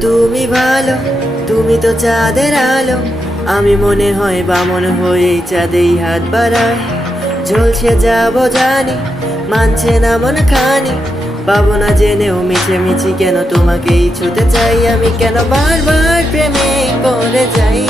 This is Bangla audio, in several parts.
তুমি ভালো, তুমি তো চাঁদের আলো। আমি মনে হয় বামন হয়ে চাঁদেই হাত বাড়াই। ঝলসে যাব জানি, মানছে না মন খানি। পাবো না জেনেও মিছে মিছি কেন তোমাকেই ছুতে চাই। আমি কেন বারবার প্রেমে পড়ে যাই?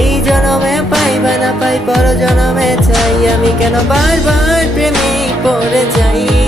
এই জনমে পাইবা না পাই পর জনমে চাই। আমি কেন বারবার প্রেমে পড়ে যাই?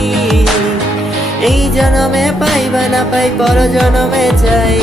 এই জনমে পাইবা না পাই পর জনমে চাই।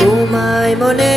তোমায় মনে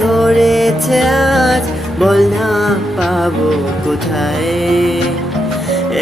ধরেছে আজ বল না পাবো কোথায়?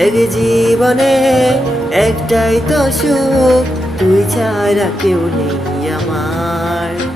এক জীবনে একটাই তো সুখ তুই ছাড়া কেউ নেই আমার।